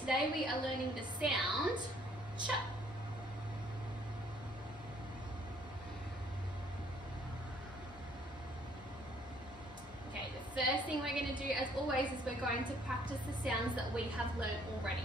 today we are learning the sound ch. Okay, the first thing we're going to do as always is we're going to practice the sounds that we have learned already.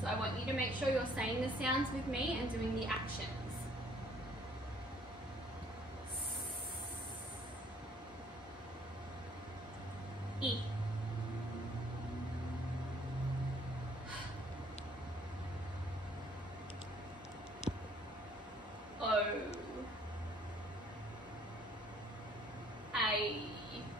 So I want you to make sure you're saying the sounds with me and doing the actions.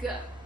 G.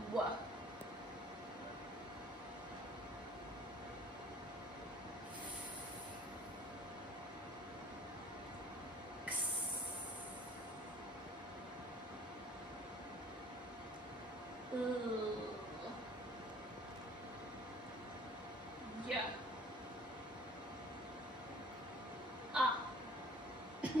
D.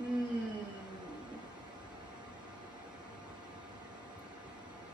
Mm.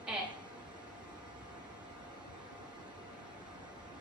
E.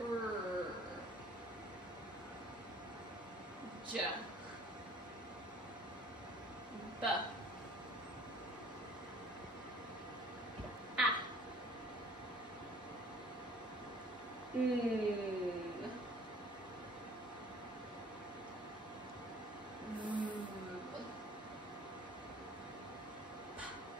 R. J. B. 嗯。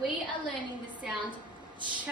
We are learning the sound ch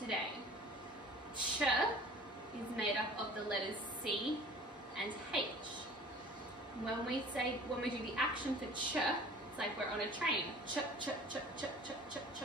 today. Ch is made up of the letters C and H. When we say, when we do the action for ch, it's like we're on a train. Ch, ch, ch, ch, ch, ch, ch.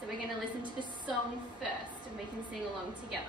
So we're going to listen to the song first and we can sing along together.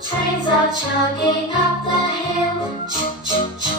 Trains are chugging up the hill. Ch ch ch ch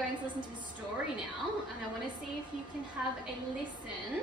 going to listen to the story now, and I want to see if you can have a listen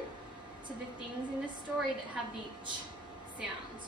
to the things in the story that have the ch sound,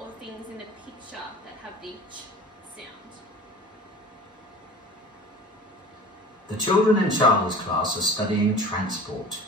or things in the picture that have the ch sound. The children in Charlie's class are studying transport.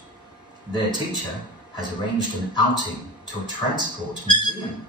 Their teacher has arranged an outing to a transport museum.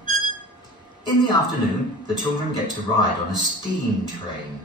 In the afternoon, the children get to ride on a steam train.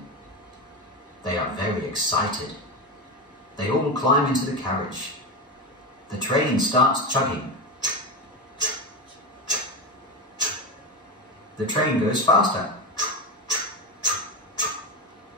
They are very excited. They all climb into the carriage. The train starts chugging. The train goes faster.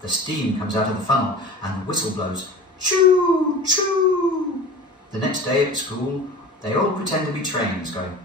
The steam comes out of the funnel and the whistle blows. Choo, choo. The next day at school, they all pretend to be trains going.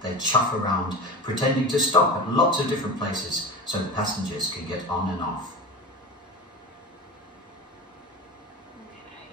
They chuff around, pretending to stop at lots of different places so the passengers can get on and off. Okay.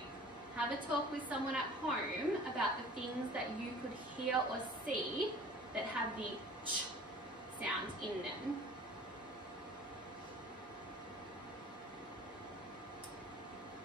Have a talk with someone at home about the things that you could hear or see that have the ch sound in them.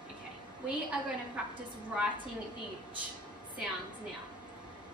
Okay, we are going to practice writing the ch sounds now.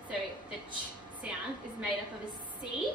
So the ch sound is made up of a C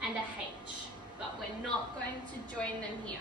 and a H, but we're not going to join them here.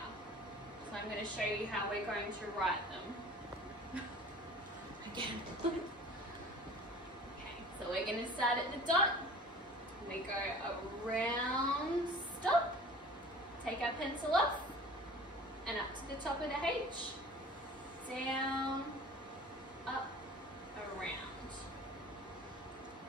So I'm going to show you how we're going to write them. Again. okay, so we're going to start at the dot. We go around, stop, take our pencil off and up to the top of the H. Down, up, around.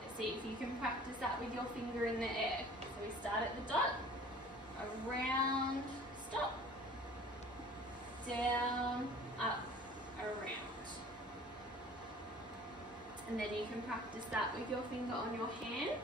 Let's see if you can practice that with your finger in the air. So we start at the dot, around, stop, down, up, around. And then you can practice that with your finger on your hand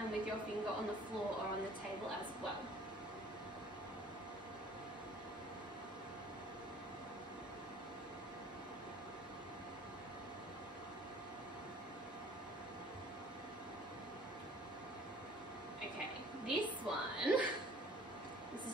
and with your finger on the floor or on the table as well. Okay, this one,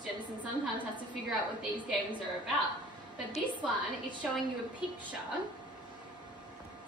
Jennison sometimes has to figure out what these games are about. But this one is showing you a picture.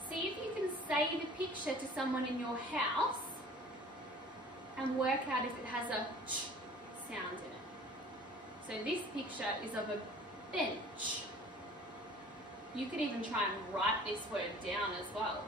See if you can say the picture to someone in your house and work out if it has a ch sound in it. So this picture is of a bench. You could even try and write this word down as well.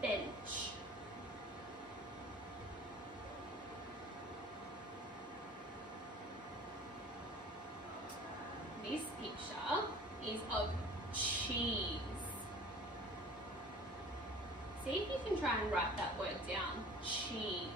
Bench. This is of cheese. See if you can try and write that word down. Cheese.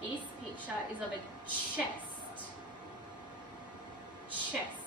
This picture is of a chest. Chest.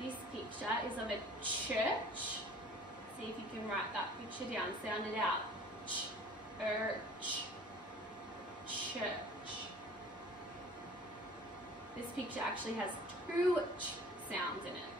This picture is of a church. See if you can write that picture down, sound it out. Church. Er, church. This picture actually has two ch sounds in it.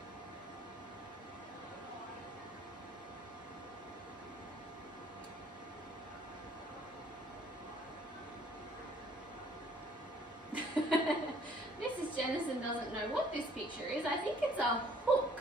Mrs. Jennison doesn't know what this picture is. I think it's a hook.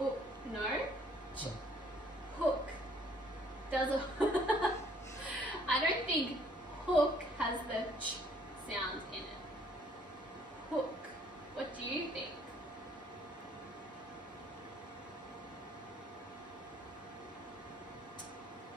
Oh, no? Ch- Hook. Does a I don't think hook has the ch sound in it. Hook. What do you think?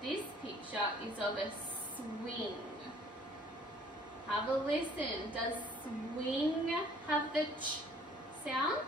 This is of a swing. Have a listen. Does swing have the ch sound?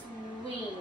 Swing.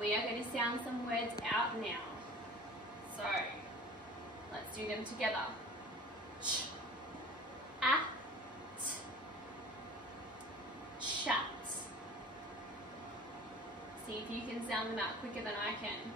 We are going to sound some words out now. So, let's do them together. Ch, at, chat. See if you can sound them out quicker than I can.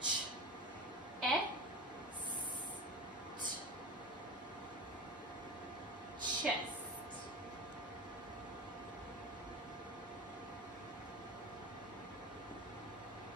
Ch, e, s, t. Chest.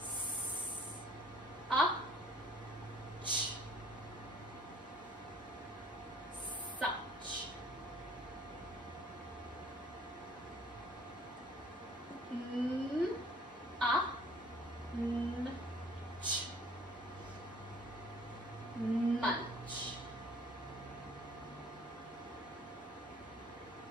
S, a, ch. Such. Mm, a, n, ch. Munch.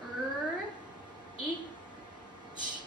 Er, ich.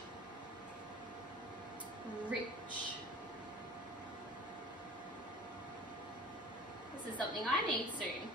Rich. This is something I need soon.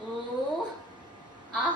L, a,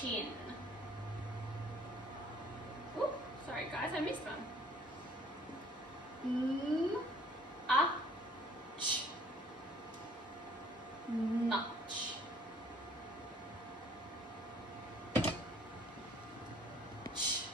Chin. Oop, sorry guys, I missed one. M. A. Ch. Much. Ch.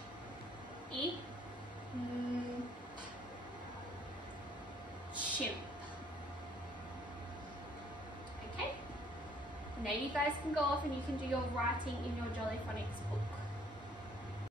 Okay? You guys can go off and you can do your writing in your Jolly Phonics book.